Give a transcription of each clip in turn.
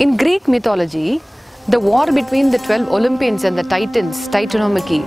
mythology, the war between the 12 Olympians and the Titans, Titanomachy,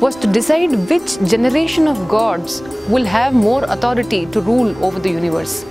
was to decide which generation of gods will have more authority to rule over the universe.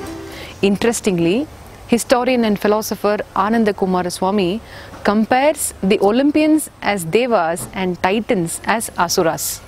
Interestingly, historian and philosopher Ananda Coomaraswamy compares the Olympians as devas and Titans as asuras.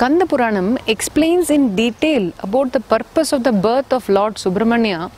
Kanda Puranam explains in detail about the purpose of the birth of Lord Subramanya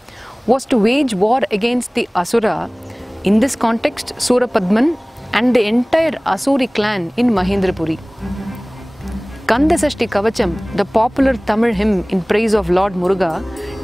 was to wage war against the Asura, in this context Surapadman and the entire Asuri clan in Mahendrapuri. Kandasashti Kavacham, the popular Tamil hymn in praise of Lord Muruga,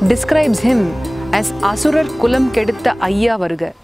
describes him as Asurar Kulam Keditta Ayya Varga.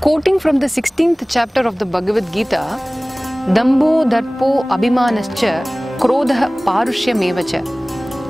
Quoting from the 16th chapter of the Bhagavad Gita, Dambo Darpo Abhimanascha Krodha Parushyameva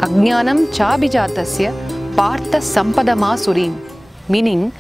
Ajnanam Chabijatasya Partha Sampadamasurim meaning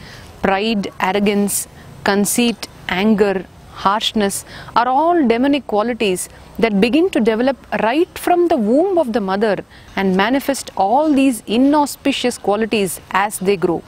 pride, arrogance, conceit, anger, harshness are all demonic qualities that begin to develop right from the womb of the mother and manifest all these inauspicious qualities as they grow.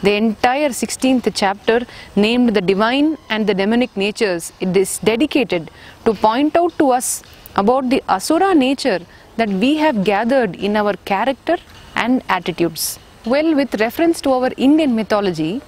The entire 16th chapter, named the divine and the demonic natures, it is dedicated to point out to us about the asura nature that we have gathered in our character and attitudes. Well, with reference to our Indian mythology,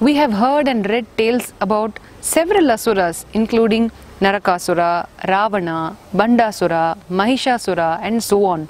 we have heard and read tales about several asuras, including Narakasura, Ravana, Bhandasura, Mahishasura, and so on.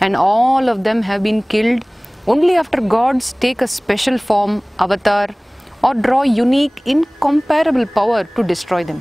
And all of them have been killed only after gods take a special form, avatar, or draw unique, incomparable power to destroy them.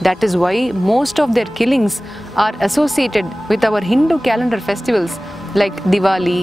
That is why most of their killings are associated with our Hindu calendar festivals like Diwali,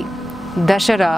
Dashara,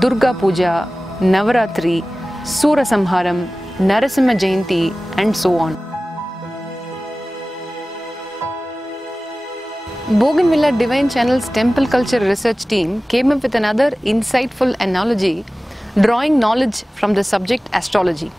Durga Puja, Navaratri, Surasamharam, Narasimha Jayanti, and so on. BouGainVilla Divine Channel's Temple Culture Research team came up with another insightful analogy drawing knowledge from the subject astrology.